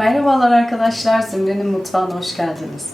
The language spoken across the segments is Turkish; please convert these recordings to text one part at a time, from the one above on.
Merhabalar arkadaşlar, Zümre'nin mutfağına hoş geldiniz.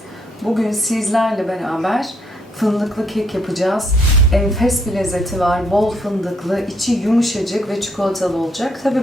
Bugün sizlerle beraber fındıklı kek yapacağız. Enfes bir lezzeti var, bol fındıklı, içi yumuşacık ve çikolatalı olacak. Tabi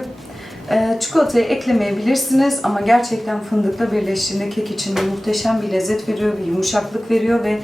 çikolatayı eklemeyebilirsiniz ama gerçekten fındıkla birleştiğinde kek içinde muhteşem bir lezzet veriyor, bir yumuşaklık veriyor ve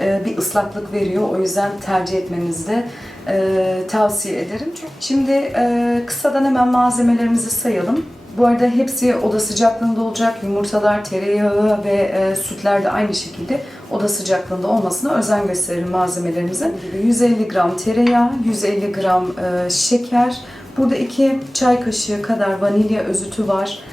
e, bir ıslaklık veriyor. O yüzden tercih etmenizi de e, tavsiye ederim. Şimdi e, kısadan hemen malzemelerimizi sayalım. Bu arada hepsi oda sıcaklığında olacak. Yumurtalar, tereyağı ve e, sütler de aynı şekilde oda sıcaklığında olmasına özen gösterelim malzemelerimize. 150 gram tereyağı, 150 gram e, şeker. Burada 2 çay kaşığı kadar vanilya özütü var.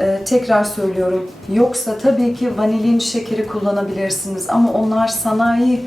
Ee, tekrar söylüyorum. Yoksa tabii ki vanilin şekeri kullanabilirsiniz ama onlar sanayi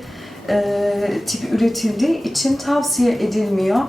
e, tipi üretildiği için tavsiye edilmiyor.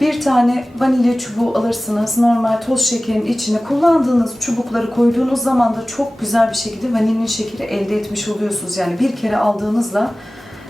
Bir tane vanilya çubuğu alırsınız. Normal toz şekerin içine kullandığınız çubukları koyduğunuz zaman da çok güzel bir şekilde vanilin şekeri elde etmiş oluyorsunuz. Yani bir kere aldığınızla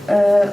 e,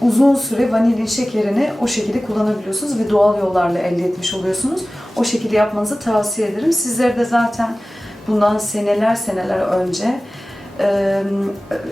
uzun süre vanilin şekerini o şekilde kullanabiliyorsunuz ve doğal yollarla elde etmiş oluyorsunuz. O şekilde yapmanızı tavsiye ederim. Sizlere de zaten bundan seneler seneler önce e,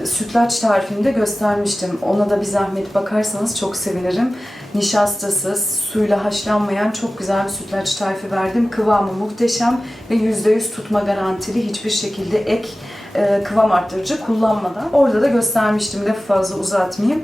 sütlaç tarifini de göstermiştim. Ona da bir zahmet bakarsanız çok sevinirim. Nişastasız, suyla haşlanmayan çok güzel bir sütlaç tarifi verdim. Kıvamı muhteşem ve %100 tutma garantili. Hiçbir şekilde ek e, kıvam arttırıcı kullanmadan. Orada da göstermiştim. Lafı fazla uzatmayayım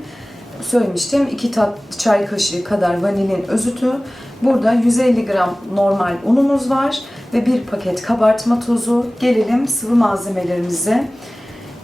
söylemiştim. 2 tat çay kaşığı kadar vanilin özütü. Burada 150 gram normal unumuz var ve bir paket kabartma tozu. Gelelim sıvı malzemelerimize.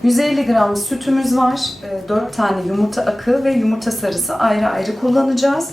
150 gram sütümüz var. 4 tane yumurta akı ve yumurta sarısı ayrı ayrı kullanacağız.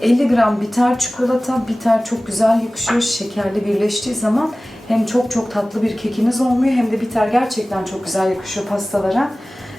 50 gram bitter çikolata. Bitter çok güzel yakışıyor. Şekerli birleştiği zaman hem çok çok tatlı bir kekiniz olmuyor hem de bitter gerçekten çok güzel yakışıyor pastalara.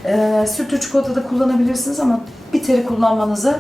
Ee, sütlü çikolata da kullanabilirsiniz ama biteri kullanmanızı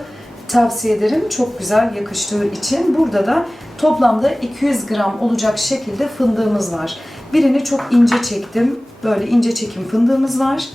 tavsiye ederim. Çok güzel yakıştığı için. Burada da toplamda 200 gram olacak şekilde fındığımız var. Birini çok ince çektim. Böyle ince çekim fındığımız var.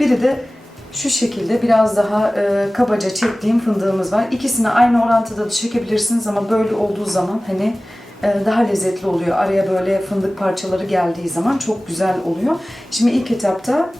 Biri de şu şekilde biraz daha e, kabaca çektiğim fındığımız var. İkisini aynı orantıda da çekebilirsiniz ama böyle olduğu zaman hani e, daha lezzetli oluyor. Araya böyle fındık parçaları geldiği zaman çok güzel oluyor. Şimdi ilk etapta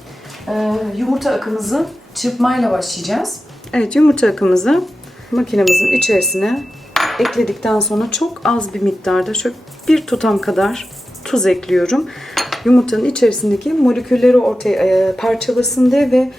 e, yumurta akımızı çırpmayla başlayacağız. Evet yumurta akımızı makinemizin içerisine ekledikten sonra çok az bir miktarda şöyle bir tutam kadar tuz ekliyorum. Yumurtanın içerisindeki molekülleri ortaya e, parçalasın diye ve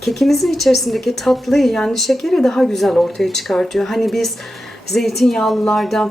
kekimizin içerisindeki tatlıyı yani şekeri daha güzel ortaya çıkartıyor. Hani biz zeytinyağlılarda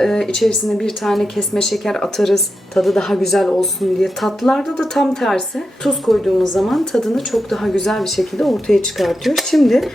e, içerisine bir tane kesme şeker atarız tadı daha güzel olsun diye. Tatlılarda da tam tersi. Tuz koyduğumuz zaman tadını çok daha güzel bir şekilde ortaya çıkartıyor. Şimdi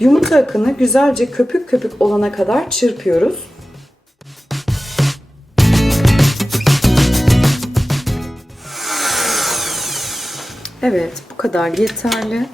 yumurta akını güzelce köpük köpük olana kadar çırpıyoruz. Evet bu kadar yeterli.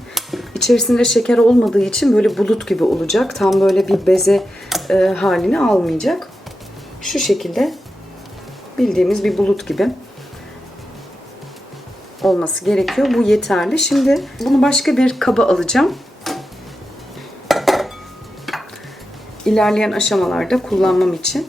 İçerisinde şeker olmadığı için böyle bulut gibi olacak. Tam böyle bir beze e, halini almayacak. Şu şekilde bildiğimiz bir bulut gibi olması gerekiyor. Bu yeterli. Şimdi bunu başka bir kaba alacağım. İlerleyen aşamalarda kullanmam için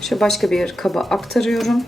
şöyle başka bir kaba aktarıyorum.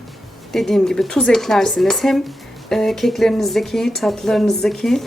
Dediğim gibi tuz eklersiniz. Hem e, keklerinizdeki, tatlılarınızdaki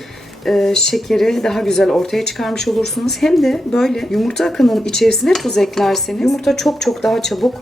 e, şekeri daha güzel ortaya çıkarmış olursunuz. Hem de böyle yumurta akının içerisine tuz eklerseniz yumurta çok çok daha çabuk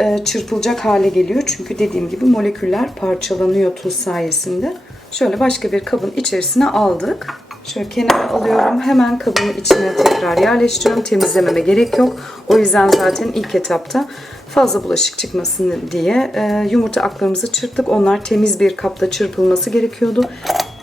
e, çırpılacak hale geliyor. Çünkü dediğim gibi moleküller parçalanıyor tuz sayesinde. Şöyle başka bir kabın içerisine aldık. Şöyle kenara alıyorum. Hemen kabın içine tekrar yerleştiriyorum. Temizlememe gerek yok. O yüzden zaten ilk etapta fazla bulaşık çıkmasın diye e, yumurta aklarımızı çırptık. Onlar temiz bir kapta çırpılması gerekiyordu.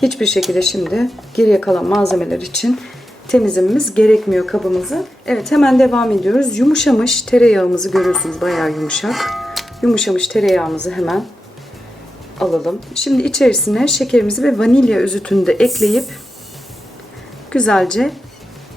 Hiçbir şekilde şimdi geriye kalan malzemeler için temizlememiz gerekmiyor kabımızı. Evet hemen devam ediyoruz. Yumuşamış tereyağımızı görüyorsunuz bayağı yumuşak. Yumuşamış tereyağımızı hemen alalım. Şimdi içerisine şekerimizi ve vanilya özütünü de ekleyip güzelce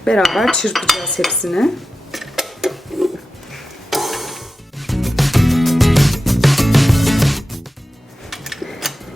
beraber çırpacağız hepsini.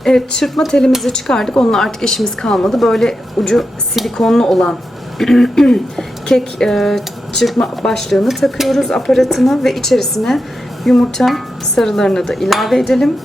Evet çırpma telimizi çıkardık. Onunla artık işimiz kalmadı. Böyle ucu silikonlu olan kek e, çırpma başlığını takıyoruz aparatını ve içerisine yumurta sarılarını da ilave edelim.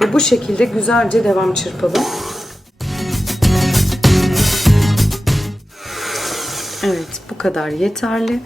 Ve bu şekilde güzelce devam çırpalım. Evet bu kadar yeterli.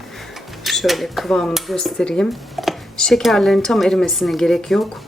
Şöyle kıvamını göstereyim. Şekerlerin tam erimesine gerek yok.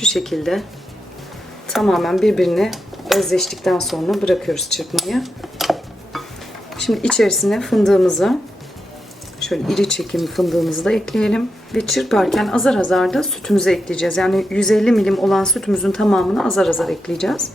Şu şekilde tamamen birbirine özleştikten sonra bırakıyoruz çırpmayı. Şimdi içerisine fındığımızı şöyle iri çekim fındığımızı da ekleyelim. Ve çırparken azar azar da sütümüzü ekleyeceğiz. Yani 150 milim olan sütümüzün tamamını azar azar ekleyeceğiz.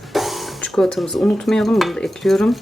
Çikolatamızı unutmayalım. Bunu da ekliyorum.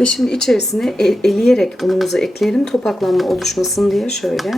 Ve şimdi içerisine el- eleyerek unumuzu ekleyelim. Topaklanma oluşmasın diye şöyle.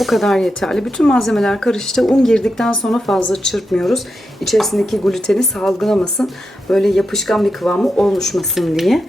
Bu kadar yeterli. Bütün malzemeler karıştı. Un girdikten sonra fazla çırpmıyoruz. İçerisindeki gluteni salgılamasın. Böyle yapışkan bir kıvamı oluşmasın diye.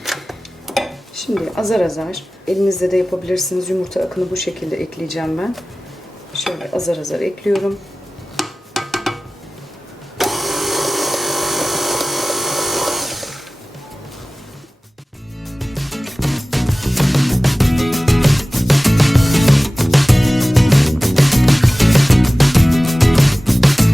Şimdi azar azar elinizde de yapabilirsiniz. Yumurta akını bu şekilde ekleyeceğim ben. Şöyle azar azar ekliyorum.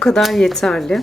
Bu kadar yeterli.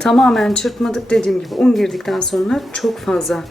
Tamamen çırpmadık dediğim gibi un girdikten sonra çok fazla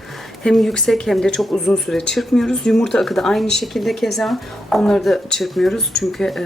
hem yüksek hem de çok uzun süre çırpmıyoruz. Yumurta akı da aynı şekilde keza onları da çırpmıyoruz çünkü e,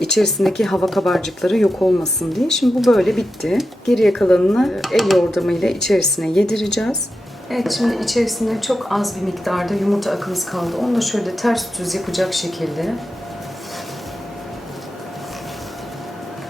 içerisindeki hava kabarcıkları yok olmasın diye. Şimdi bu böyle bitti. Geriye kalanını el yordamıyla içerisine yedireceğiz. Evet şimdi içerisine çok az bir miktarda yumurta akımız kaldı. Onu da şöyle ters düz yapacak şekilde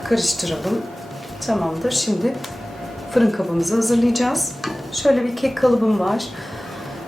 karıştıralım. Tamamdır. Şimdi fırın kabımızı hazırlayacağız. Şöyle bir kek kalıbım var.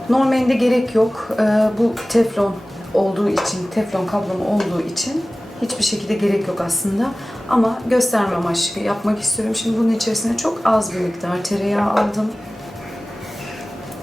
Normalde gerek yok. Ee, bu teflon olduğu için, teflon kaplama olduğu için hiçbir şekilde gerek yok aslında. Ama gösterme amaçlı yapmak istiyorum. Şimdi bunun içerisine çok az bir miktar tereyağı aldım.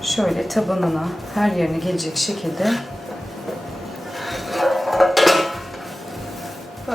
Şöyle tabanına, her yerine gelecek şekilde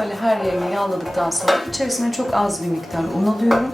Böyle her yerini yağladıktan sonra içerisine çok az bir miktar un alıyorum.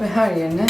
Ve her yerine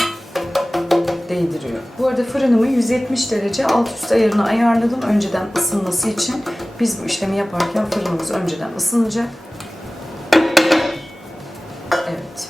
değdiriyorum. Bu arada fırınımı 170 derece alt üst ayarını ayarladım önceden ısınması için. Biz bu işlemi yaparken fırınımız önceden ısınacak. Evet.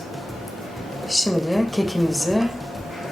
Şimdi kekimizi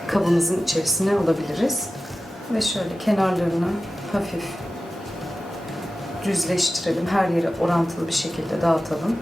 kabımızın içerisine alabiliriz. Ve şöyle kenarlarını hafif düzleştirelim. Her yere orantılı bir şekilde dağıtalım.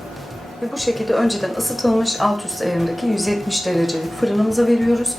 Ve bu şekilde önceden ısıtılmış alt üst ayarındaki 170 derecelik fırınımıza veriyoruz.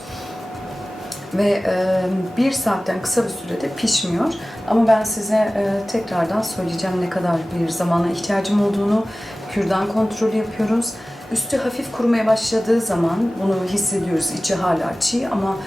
Ve e, bir saatten kısa bir sürede pişmiyor. Ama ben size e, tekrardan söyleyeceğim ne kadar bir zamana ihtiyacım olduğunu. Kürdan kontrolü yapıyoruz. Üstü hafif kurumaya başladığı zaman bunu hissediyoruz. İçi hala çiğ ama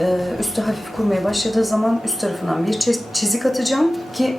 e, üstü hafif kurumaya başladığı zaman üst tarafından bir çiz- çizik atacağım ki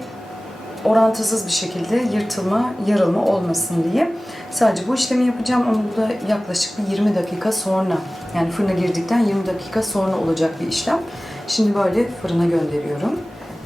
orantısız bir şekilde yırtılma, yarılma olmasın diye. Sadece bu işlemi yapacağım ama bu da yaklaşık bir 20 dakika sonra yani fırına girdikten 20 dakika sonra olacak bir işlem. Şimdi böyle fırına gönderiyorum.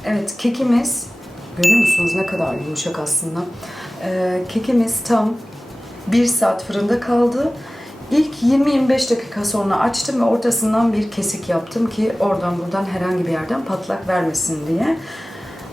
Evet kekimiz görüyor musunuz ne kadar yumuşak aslında. Ee, kekimiz tam 1 saat fırında kaldı. İlk 20-25 dakika sonra açtım ve ortasından bir kesik yaptım ki oradan buradan herhangi bir yerden patlak vermesin diye.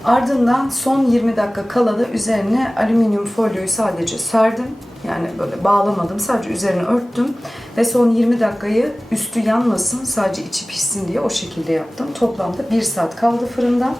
Ardından son 20 dakika kala üzerine alüminyum folyoyu sadece serdim. Yani böyle bağlamadım. Sadece üzerine örttüm. Ve son 20 dakikayı üstü yanmasın, sadece içi pişsin diye o şekilde yaptım. Toplamda 1 saat kaldı fırında.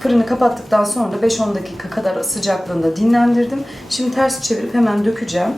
Fırını kapattıktan sonra da 5-10 dakika kadar sıcaklığında dinlendirdim. Şimdi ters çevirip hemen dökeceğim.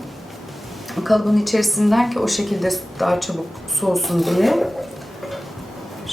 Kalıbın içerisinden ki o şekilde daha çabuk soğusun diye.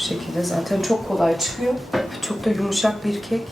Şekilde zaten çok kolay çıkıyor. Çok da yumuşak bir kek.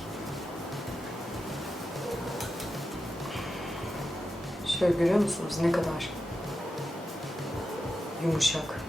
Şöyle görüyor musunuz ne kadar yumuşak.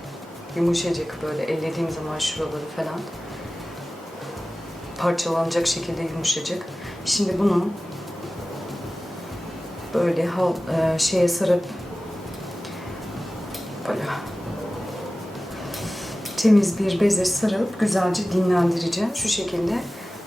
Yumuşacık böyle ellediğim zaman şuraları falan parçalanacak şekilde yumuşacık. Şimdi bunu böyle hal, e, şeye sarıp böyle temiz bir beze sarıp güzelce dinlendireceğim. Şu şekilde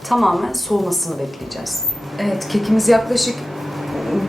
tamamen soğumasını bekleyeceğiz. Evet kekimiz yaklaşık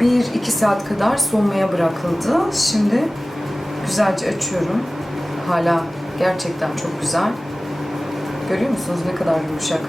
1-2 saat kadar soğumaya bırakıldı. Şimdi güzelce açıyorum. Hala gerçekten çok güzel. Görüyor musunuz ne kadar yumuşak?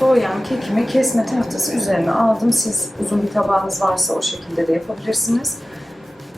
Soğuyan kekimi kesme tahtası üzerine aldım. Siz uzun bir tabağınız varsa o şekilde de yapabilirsiniz.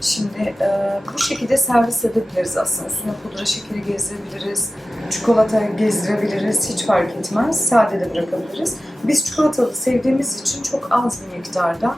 Şimdi e, bu şekilde servis edebiliriz aslında. Üstüne pudra şekeri gezdirebiliriz, çikolata gezdirebiliriz. Hiç fark etmez. Sade de bırakabiliriz. Biz çikolatalı sevdiğimiz için çok az bir miktarda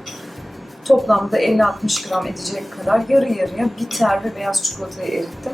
toplamda 50-60 gram edecek kadar yarı yarıya bitter ve beyaz çikolatayı erittim.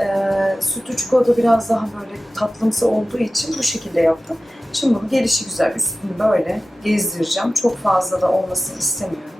Ee, sütlü çikolata biraz daha böyle tatlımsı olduğu için bu şekilde yaptım. Şimdi bunu gelişi güzel üstünü böyle gezdireceğim. Çok fazla da olmasını istemiyorum.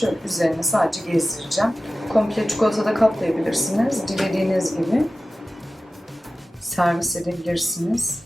Şöyle üzerine sadece gezdireceğim. Komple çikolatada kaplayabilirsiniz. Dilediğiniz gibi servis edebilirsiniz.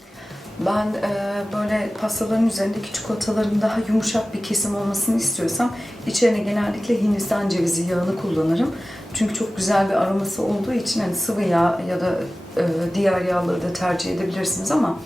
Ben e, böyle pastaların üzerindeki çikolataların daha yumuşak bir kesim olmasını istiyorsam içerine genellikle Hindistan cevizi yağını kullanırım. Çünkü çok güzel bir aroması olduğu için hani sıvı yağ ya da e, diğer yağları da tercih edebilirsiniz ama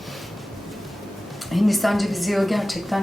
Hindistan cevizi yağı gerçekten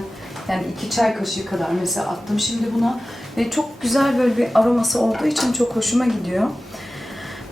yani iki çay kaşığı kadar mesela attım şimdi buna ve çok güzel böyle bir aroması olduğu için çok hoşuma gidiyor.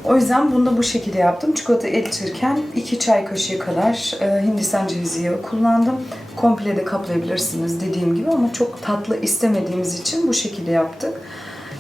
O yüzden bunu da bu şekilde yaptım. Çikolata eritirken 2 çay kaşığı kadar e, Hindistan cevizi yağı kullandım. Komple de kaplayabilirsiniz dediğim gibi ama çok tatlı istemediğimiz için bu şekilde yaptık.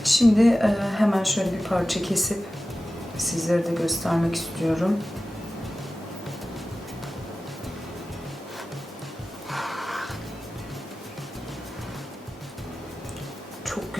Şimdi e, hemen şöyle bir parça kesip sizlere de göstermek istiyorum.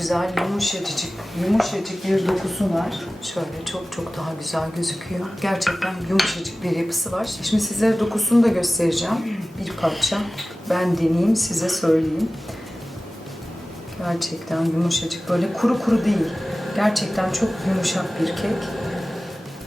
Güzel, yumuşacık, yumuşacık bir dokusu var. Şöyle çok çok daha güzel gözüküyor. Gerçekten yumuşacık bir yapısı var. Şimdi sizlere dokusunu da göstereceğim. Bir parça. Ben deneyeyim, size söyleyeyim. Gerçekten yumuşacık, böyle kuru kuru değil. Gerçekten çok yumuşak bir kek.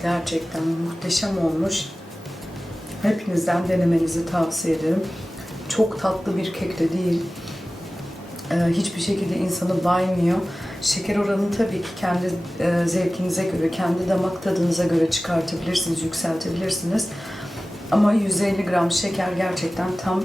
Gerçekten muhteşem olmuş. Hepinizden denemenizi tavsiye ederim. Çok tatlı bir kek de değil. Ee, hiçbir şekilde insanı baymıyor. Şeker oranını tabii ki kendi e, zevkinize göre, kendi damak tadınıza göre çıkartabilirsiniz, yükseltebilirsiniz. Ama 150 gram şeker gerçekten tam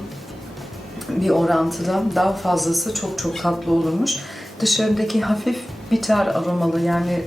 bir orantıda. Daha fazlası çok çok tatlı olurmuş. Dışarıdaki hafif bitter aromalı yani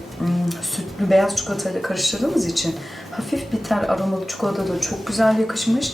sütlü beyaz çikolatayla karıştırdığımız için hafif bitter aromalı çikolata da çok güzel yakışmış.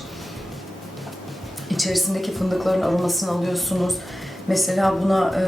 İçerisindeki fındıkların aromasını alıyorsunuz. Mesela buna e,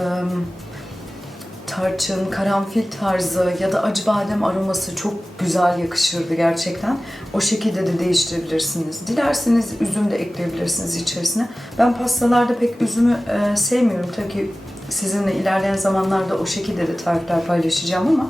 tarçın, karanfil tarzı ya da acı badem aroması çok güzel yakışırdı gerçekten. O şekilde de değiştirebilirsiniz. Dilerseniz üzüm de ekleyebilirsiniz içerisine. Ben pastalarda pek üzümü e, sevmiyorum. Tabii ki sizinle ilerleyen zamanlarda o şekilde de tarifler paylaşacağım ama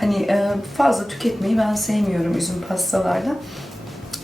hani e, fazla tüketmeyi ben sevmiyorum üzüm pastalarda.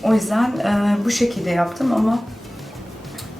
O yüzden e, bu şekilde yaptım ama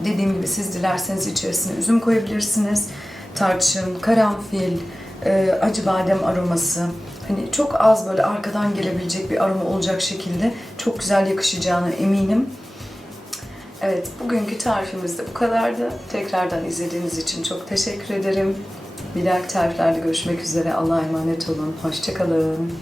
Dediğim gibi siz dilerseniz içerisine üzüm koyabilirsiniz. Tarçın, karanfil, e, acı badem aroması. Hani çok az böyle arkadan gelebilecek bir aroma olacak şekilde çok güzel yakışacağına eminim. Evet, bugünkü tarifimiz de bu kadardı. Tekrardan izlediğiniz için çok teşekkür ederim. Bir dahaki tariflerde görüşmek üzere. Allah'a emanet olun. Hoşçakalın.